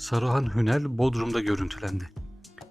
Saruhan Hünel Bodrum'da görüntülendi.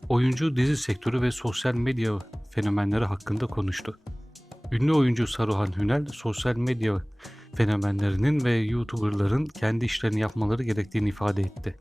Oyuncu dizi sektörü ve sosyal medya fenomenleri hakkında konuştu. Ünlü oyuncu Saruhan Hünel, sosyal medya fenomenlerinin ve YouTuber'ların kendi işlerini yapmaları gerektiğini ifade etti.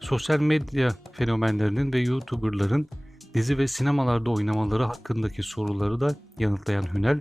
Sosyal medya fenomenlerinin ve YouTuber'ların dizi ve sinemalarda oynamaları hakkındaki soruları da yanıtlayan Hünel,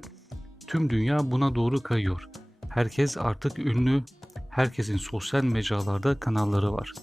tüm dünya buna doğru kayıyor. Herkes artık ünlü, herkesin sosyal mecralarda kanalları var.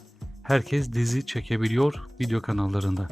Herkes dizi çekebiliyor video kanallarında.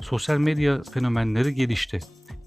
Sosyal medya fenomenleri gelişti.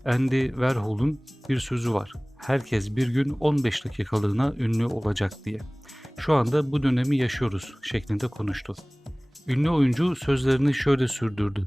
Andy Warhol'un bir sözü var. Herkes bir gün 15 dakikalığına ünlü olacak diye. Şu anda bu dönemi yaşıyoruz şeklinde konuştu. Ünlü oyuncu sözlerini şöyle sürdürdü.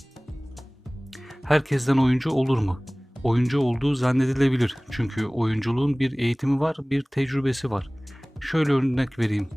Herkesten oyuncu olur mu? Oyuncu olduğu zannedilebilir. Çünkü oyunculuğun bir eğitimi var, bir tecrübesi var. Şöyle örnek vereyim.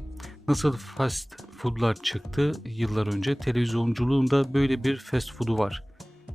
Nasıl fast foodlar çıktı yıllar önce, televizyonculuğun da böyle bir fast food'u var.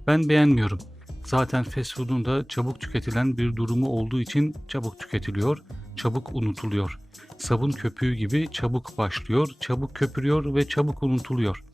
Ben beğenmiyorum. Zaten fast food'un da çabuk tüketilen bir durumu olduğu için çabuk tüketiliyor, çabuk unutuluyor. Sabun köpüğü gibi çabuk başlıyor, çabuk köpürüyor ve çabuk unutuluyor.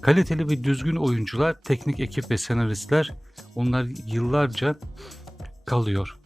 Kaliteli ve düzgün oyuncular, teknik ekip ve senaristler onlar yıllarca kalıyor.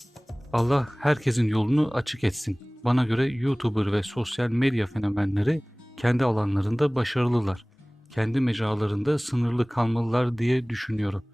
Allah herkesin yolunu açık etsin. Bana göre YouTuber ve sosyal medya fenomenleri kendi alanlarında başarılılar. Kendi mecralarında sınırlı kalmalılar diye düşünüyorum.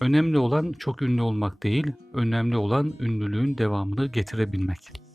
Önemli olan çok ünlü olmak değil, önemli olan ünlülüğün devamını getirebilmek.